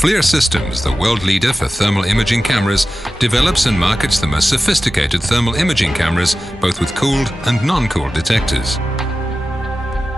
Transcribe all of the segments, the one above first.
FLIR Systems, the world leader for thermal imaging cameras, develops and markets the most sophisticated thermal imaging cameras, both with cooled and non-cooled detectors.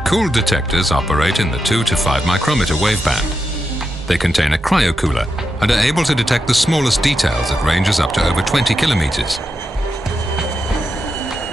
Cooled detectors operate in the 2 to 5 micrometer waveband. They contain a cryocooler and are able to detect the smallest details at ranges up to over 20 kilometers.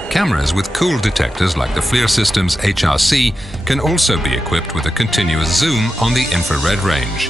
Cameras with cooled detectors like the FLIR Systems HRC can also be equipped with a continuous zoom on the infrared range.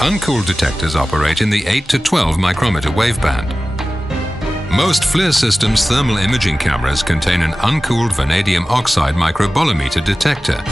Uncooled detectors operate in the 8 to 12 micrometer waveband. Most FLIR Systems thermal imaging cameras contain an uncooled vanadium oxide microbolometer detector.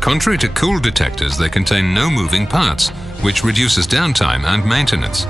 Contrary to cooled detectors, they contain no moving parts, which reduces downtime and maintenance.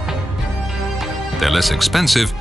They're less expensive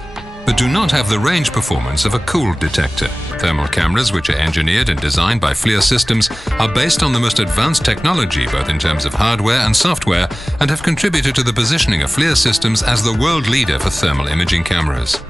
but do not have the range performance of a cooled detector. Thermal cameras, which are engineered and designed by FLIR Systems, are based on the most advanced technology, both in terms of hardware and software, and have contributed to the positioning of FLIR Systems as the world leader for thermal imaging cameras.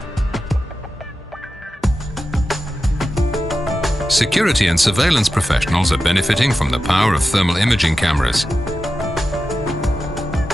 Security and surveillance professionals are benefiting from the power of thermal imaging cameras.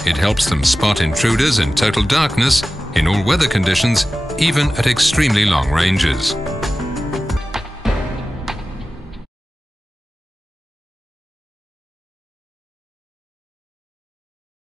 It helps them spot intruders in total darkness, in all weather conditions, even at extremely long ranges.